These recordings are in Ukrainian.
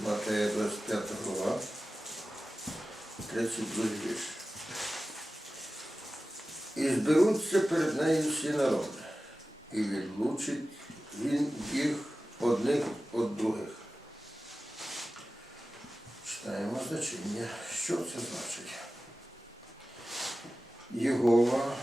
Матея 25 глава, 32 вірш. І зберуться перед нею всі народи, і відлучить він їх одних від других. Читаємо значення. Що це значить? Єгова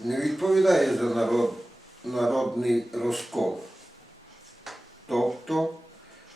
не відповідає за народ, народний розкол. Тобто,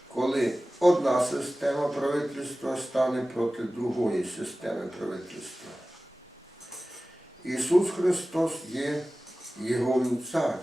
коли одна система правительства стане проти другої системи правительства. Ісус Христос є Єговін цар.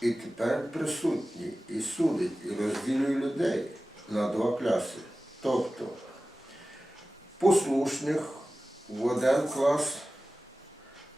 І тепер присутній і судить, і розділює людей на два класи. Тобто послушних в один клас,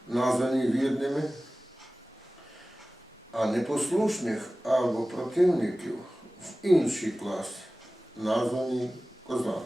названі вірними, а непослушних або противників в інший клас, названі козлами.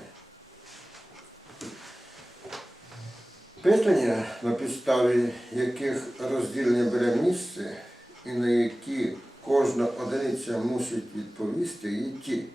Питання, на підставі яких розділення бере місце і на які кожна одиниця мусить відповісти, є ті.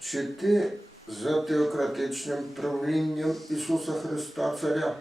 Чи ти за теократичним правлінням Ісуса Христа Царя?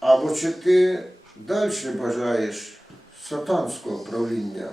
Або чи ти далі бажаєш сатанського правління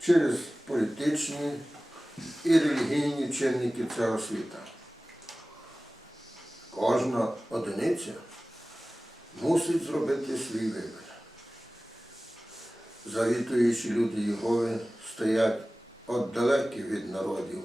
через політичні і релігійні чинники цього світа? Кожна одиниця мусить зробити свій вибір. Завітуючі люди Єгови стоять отдалекі від народів,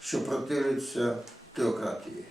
що противляться теократії,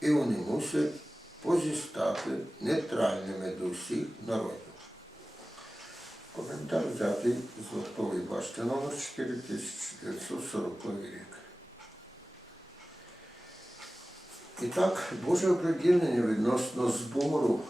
і вони мусять позістати нейтральними до всіх народів. Коментар взятий з Лохтової башти номер 4940 рік. І так, Боже оприділення відносно збору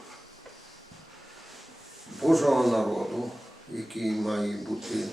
Божого народу, який має бути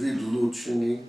відлучений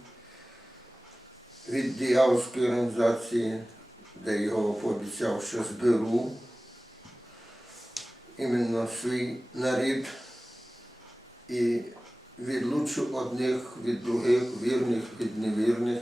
від диявольської організації, де його пообіцяв, що зберу іменно свій нарід і відлучу одних від других, вірних від невірних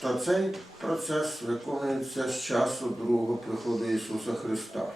то цей процес виконується з часу другого приходу Ісуса Христа.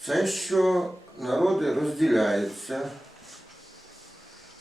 Це, що народи розділяються,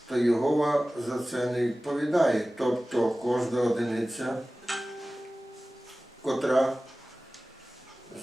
то Єгова за це не відповідає. Тобто кожна одиниця, котра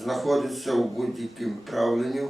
знаходиться у будь-якому правленню,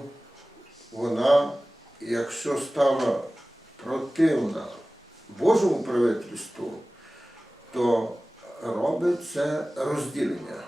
вона, якщо стала противна Божому правительству, то робить це розділення.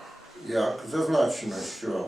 Як зазначено, що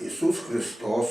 Ісус Христос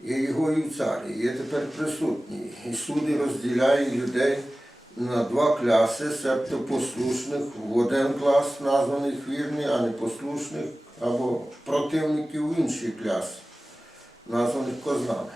є його і цар, і є тепер присутній. І суди розділяє людей на два класи, себто послушних в один клас, названих вірний, а непослушних або противників в інший клас, названих козлами.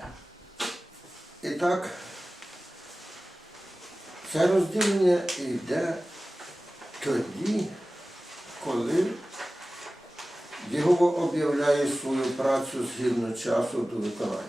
І так, це розділення йде тоді, коли Єгова об'являє свою працю згідно часу до виконання.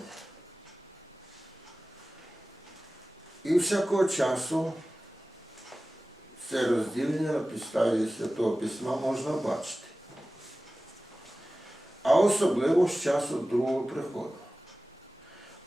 І всякого часу це розділення на підставі Святого Письма можна бачити. А особливо з часу другого приходу.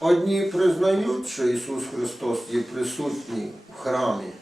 Одні признають, що Ісус Христос є присутній в храмі,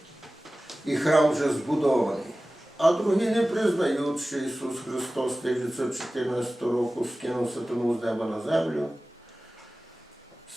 і храм вже збудований, а другі не признають, що Ісус Христос 1914 року скинув сатану з неба на землю.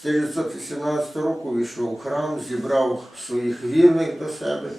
З 1918 року війшов в храм, зібрав своїх вірних до себе.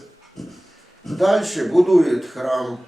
Далі будують храм.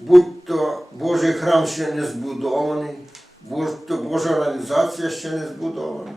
Будь-то Божий храм ще не збудований, будь-то Божа організація ще не збудована.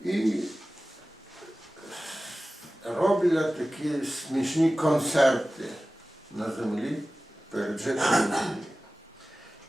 І роблять такі смішні концерти на землі перед жителями.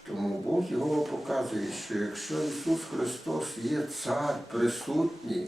Тому Бог його показує, що якщо Ісус Христос є цар присутній,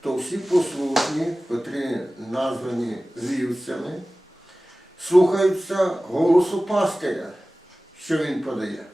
то всі послушні, котрі названі вівцями, слухаються голосу пастиря, що він подає.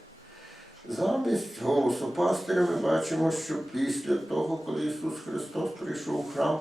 Замість голосу пастиря ми бачимо, що після того, коли Ісус Христос прийшов у храм,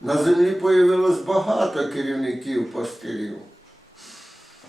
на землі появилось багато керівників пастирів,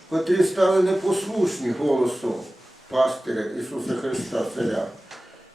котрі стали непослушні голосу пастиря Ісуса Христа Царя,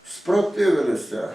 спротивилися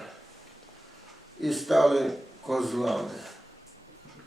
і стали козлами,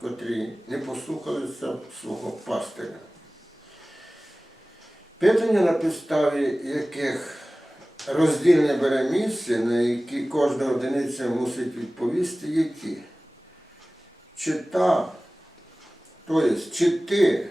котрі не послухалися свого пастиря. Питання, на підставі яких роздільне бере місце, на які кожна одиниця мусить відповісти, які? Чи та, тобто, чи ти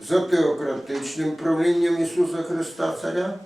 за теократичним правлінням Ісуса Христа Царя?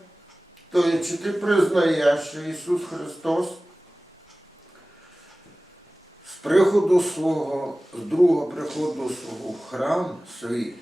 Тобто, чи ти признаєш, що Ісус Христос приходу свого, з другого приходу свого в храм свій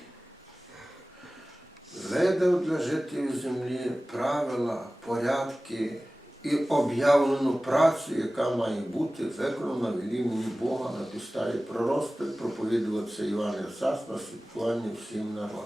видав для жителів землі правила, порядки і об'явлену працю, яка має бути виконана від імені Бога на підставі пророцтва, проповідуватися Івана Царства на святкування всім народам.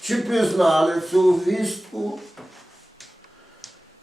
Чи признали цю вістку,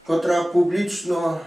котра публічно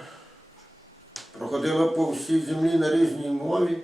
проходила по всій землі на різній мові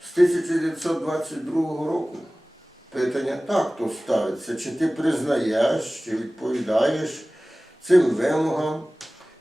з 1922 року? Питання так тут ставиться, чи ти признаєш, чи відповідаєш цим вимогам,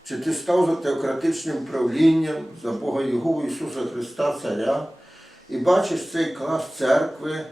чи ти став за теократичним правлінням, за Бога Його Ісуса Христа Царя, і бачиш цей клас церкви,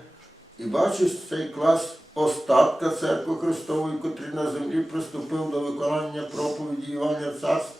і бачиш цей клас остатка церкви Христової, котрий на землі приступив до виконання проповіді Івана Царства.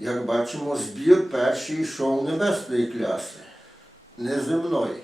Як бачимо, збір перший йшов небесної кляси, не земної.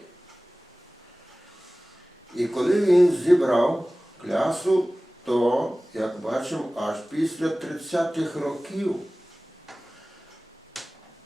І коли він зібрав клясу, то, як бачимо, аж після 30-х років,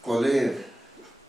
коли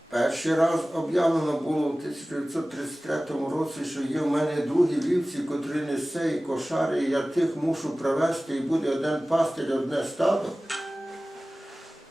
перший раз об'явлено було в 1933 році, що є в мене другі вівці, котрі несе і кошари, і я тих мушу привезти, і буде один пастир, одне стадо,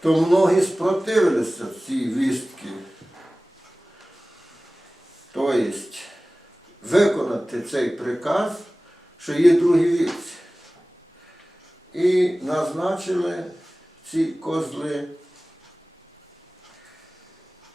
то многі спротивилися цій вістки. Тобто, виконати цей приказ, що є другі вівці. І назначили ці козли,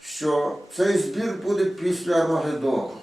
що цей збір буде після Армагеддону,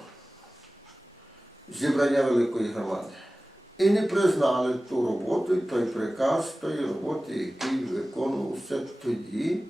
зібрання великої громади. І не признали ту роботу, той приказ тої роботи, який виконувався тоді.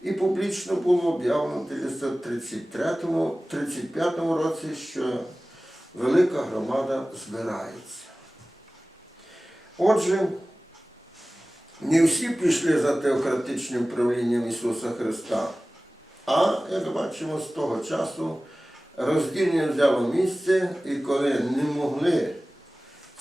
І публічно було об'явлено в 1933-35 році, що велика громада збирається. Отже, не всі пішли за теократичним правлінням Ісуса Христа, а, як бачимо, з того часу розділення взяло місце, і коли не могли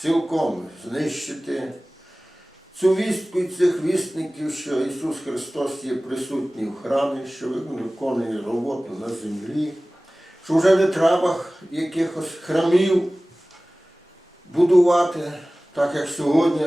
цілком знищити цю вістку і цих вісників, що Ісус Христос є присутній в храмі, що виконує роботу на землі, що вже не треба якихось храмів будувати, так як сьогодні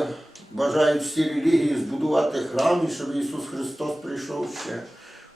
бажають всі релігії збудувати храм, щоб Ісус Христос прийшов ще.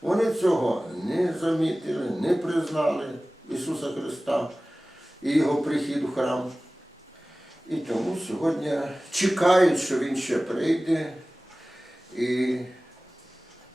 Вони цього не замітили, не признали Ісуса Христа і Його прихід у храм. І тому сьогодні чекають, що Він ще прийде і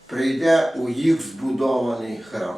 прийде у їх збудований храм.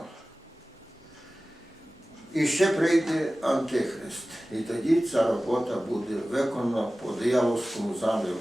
І ще прийде Антихрист. І тоді ця робота буде виконана по диявольському заміру.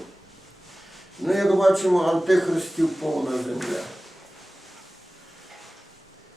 Ну, як бачимо, антихристів повна земля.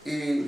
І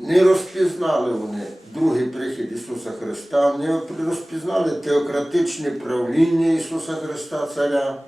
не розпізнали вони другий прихід Ісуса Христа, не розпізнали теократичне правління Ісуса Христа Царя.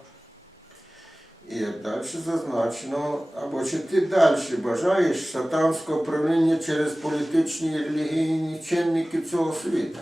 І далі зазначено, або чи ти далі бажаєш сатанського правління через політичні і релігійні чинники цього світа?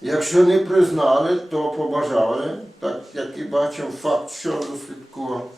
Якщо не признали, то побажали, так як і бачимо факт, що дослідкував,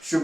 щоб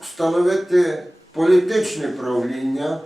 встановити політичне правління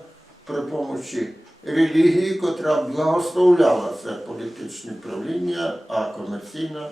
при помочі релігії, котра благословляла це політичне правління, а комерційна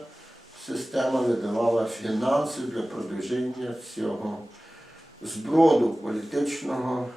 система видавала фінанси для продовження цього зброду політичного,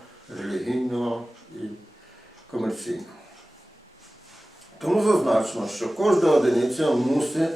релігійного і комерційного. Тому зазначено, що кожна одиниця мусить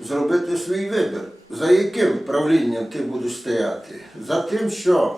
зробити свій вибір. За яким правлінням ти будеш стояти? За тим, що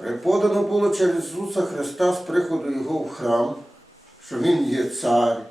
преподано було через Ісуса Христа з приходу Його в храм, що Він є цар,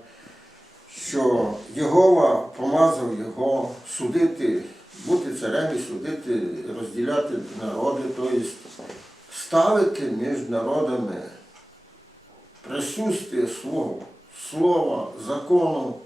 що Єгова помазав його судити, бути царем і судити, розділяти народи, тобто ставити між народами присутствие свого, слова, закону,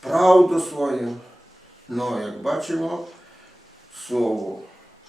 правду свою. Ну, як бачимо, слово,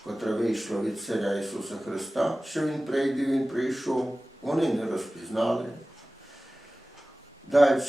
котре вийшло від Царя Ісуса Христа, що Він прийде, Він прийшов, вони не розпізнали. Далі.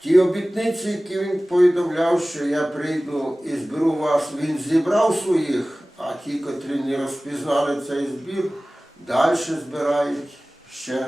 Ті обітниці, які він повідомляв, що я прийду і зберу вас, він зібрав своїх, а ті, котрі не розпізнали цей збір, далі збирають ще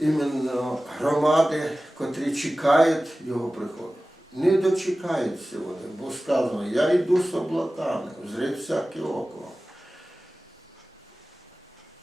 іменно громади, котрі чекають його приходу. Не дочекаються вони, бо сказано, я йду з облаками, зри всяке око.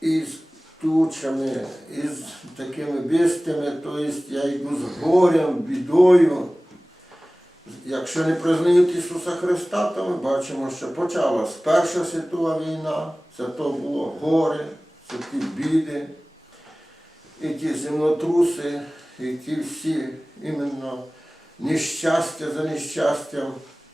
Із тучами, із такими бистями, тобто я йду з горем, бідою. Якщо не признають Ісуса Христа, то ми бачимо, що почалась Перша світова війна, це то було горе, це ті біди, і ті землетруси, і ті всі іменно нещастя за нещастям.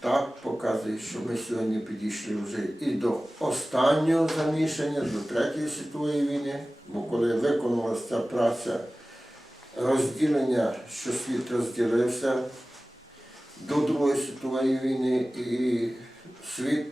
Так показує, що ми сьогодні підійшли вже і до останнього замішання, до Третьої світової війни, бо коли виконувалася ця праця розділення, що світ розділився до Другої світової війни, і світ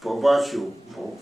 побачив,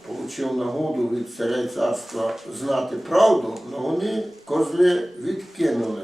отримав нагоду від царя царства знати правду, але вони козли відкинули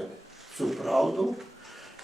цю правду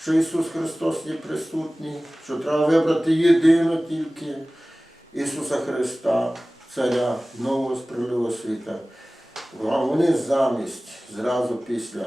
що Ісус Христос є присутній, що треба вибрати єдино тільки Ісуса Христа, Царя нового справедливого світа. А вони замість зразу після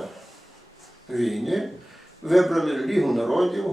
війни вибрали Лігу народів,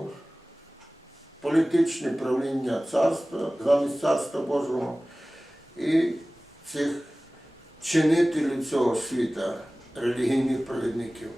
політичне правління царства, замість царства Божого і цих чинителів цього світа, релігійних провідників.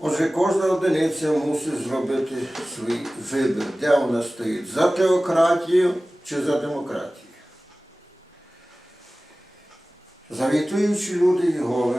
Отже, кожна одиниця мусить зробити свій вибір, де вона стоїть, за теократію чи за демократію. Завітуючі люди Єгови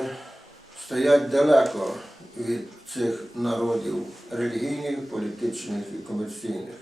стоять далеко від цих народів релігійних, політичних і комерційних,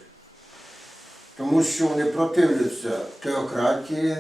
тому що вони противляться теократії,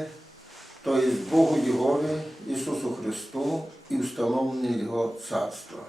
тобто Богу Єгові, Ісусу Христу і встановленню Його царства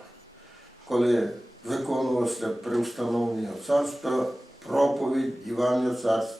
коли виконувалося при встановленні царства проповідь Івана Царства.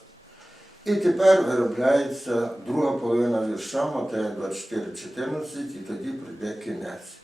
І тепер виробляється друга половина вірша Матея 24-14, і тоді прийде кінець.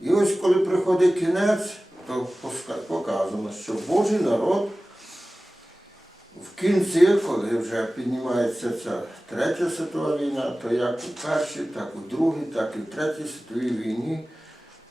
І ось коли приходить кінець, то показано, що Божий народ в кінці, коли вже піднімається ця третя світова війна, то як у першій, так у другій, так і в третій світовій війні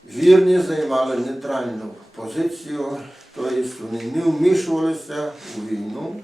вірні займали нейтральну позицію, тобто вони не вмішувалися у війну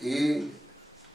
і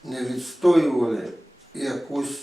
не відстоювали якусь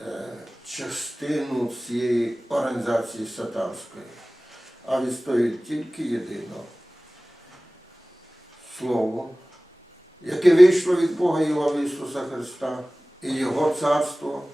е, частину цієї організації сатанської, а відстоюють тільки єдино Слово, яке вийшло від Бога Його Ісуса Христа і Його царство,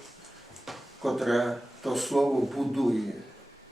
котре то слово будує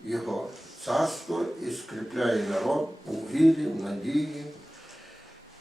його царство і скріпляє народ у вірі, в надії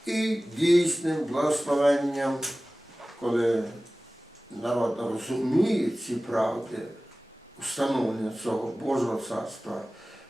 і дійсним благословенням, коли народ розуміє ці правди, встановлення цього Божого царства,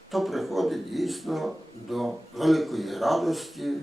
то приходить дійсно до великої радості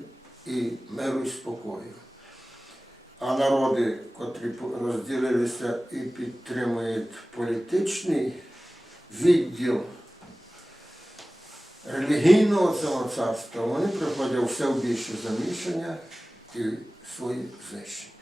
і миру і спокою. А народи, котрі розділилися і підтримують політичний відділ релігійного цього царства, вони приходять все в більше замішання і свої знищення.